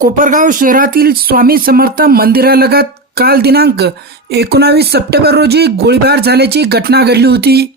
कोपरगाव शहरातील स्वामी समर्थ मंदिरालगत काल दिनांक एकोणावीस सप्टेंबर रोजी गोळीबार झाल्याची घटना घडली होती.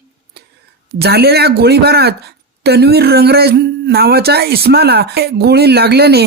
झालेल्या गोळीबारात तन्वीर रंगराज नावाच्या इस्माला गोळी लागल्याने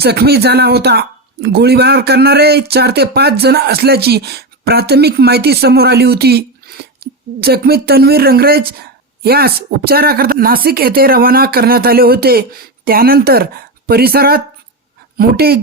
जखमी झाला होता. गोळीबार करणारे चार ते पाच जण असल्याची प्राथमिक माहिती समोर आली होती. जखमी तन्वीर रंगरेज यास उपचाराकरता नाशिक येथे रवाना करण्यात आले होते. त्यानंतर परिसरात मोठी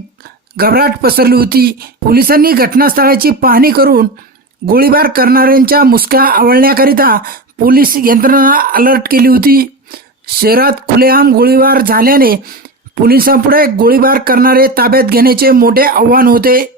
घबराट पसरली होती. पोलिसांनी घटनास्थळाची पाहणी करून गोळीबार करणाऱ्यांच्या मुसक्या आवळण्याकरिता पोलीस यंत्रणा अलर्ट केली होती. शहरात खुलेआम गोळीबार झाल्याने पोलिसांपुढे गोळीबार करणारे ताब्यात घेण्याचे मोठे आव्हान होते.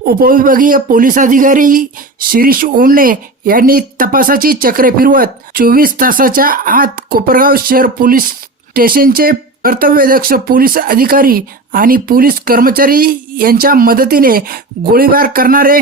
उपविभागीय पोलीस अधिकारी शिरीष ओमने यांनी तपासाची चक्रे फिरवत चोवीस तासाच्या आत कोपरगाव शहर पोलीस स्टेशनचे कर्तव्यदक्ष पोलीस अधिकारी आणि पोलीस कर्मचारी यांच्या मदतीने गोळीबार करणारे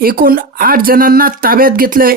एकूण आठ जणांना ताब्यात घेतलंय.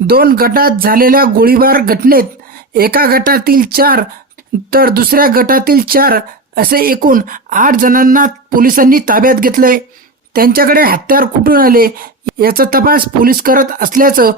दोन गटात झालेल्या गोळीबार घटनेत एका गटातील चार तर दुसऱ्या गटातील चार असे एकूण आठ जणांना पोलिसांनी ताब्यात घेतलंय. त्यांच्याकडे हत्यार कुठून आले याचा तपास पोलीस करत असल्याचं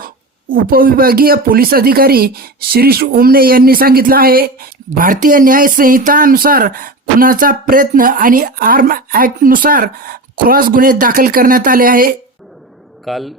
उपविभागीय पोलीस अधिकारी शिरीष ओमने यांनी सांगितलं आहे. भारतीय न्याय संहितानुसार खुनाचा प्रयत्न आणि आर्म ॲक्टनुसार क्रॉस गुन्हे दाखल करण्यात आले आहे. काल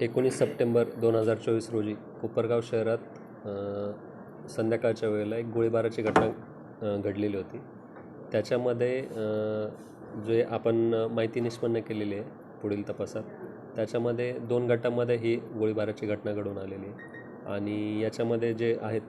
एकोणीस सप्टेंबर दोन हजार चोवीस रोजी कोपरगाव शहरात संध्याकाळच्या वेळेला एक गोळीबाराची घटना घडलेली होती. त्याच्यामध्ये जे आपण माहिती निष्पन्न केलेली आहे पुढील तपासात त्याच्यामध्ये दोन गटामध्ये ही गोळीबाराची घटना घडून आलेली आहे. आणि याच्यामध्ये जे आहेत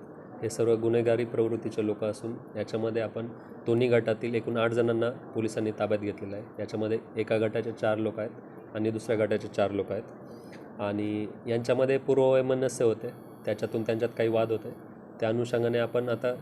हे सर्व गुन्हेगारी प्रवृत्तीचे लोक असून याच्यामध्ये आपण दोन्ही गटातील एकूण आठ जणांना पोलिसांनी ताब्यात घेतलेलं आहे. याच्यामध्ये एका गटाचे चार लोक आहेत आणि दुसऱ्या गटाचे चार लोक आहेत. आणि यांच्यामध्ये पूर्ववैमनस्य होते. त्याच्यातून त्यांच्यात काही वाद होते. त्या अनुषंगाने आपण आता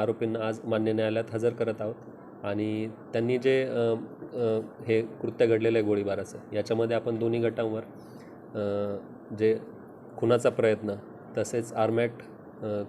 आरोपींना आज मान्य न्यायालयात हजर करत आहोत. आणि त्यांनी जे हे कृत्य घडलेलं आहे गोळीबाराचं याच्यामध्ये आपण दोन्ही गटांवर जे खुनाचा प्रयत्न तसेच आर्मॅट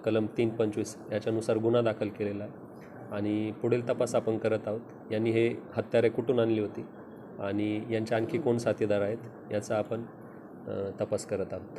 कलम तीन पंचवीस याच्यानुसार गुन्हा दाखल केलेला आहे. आणि पुढील तपास आपण करत आहोत. यांनी हे हत्यारे कुठून आणली होती? आणि यांचे आणखी कोण साथीदार आहेत? याचा आपण तपास करत आहोत.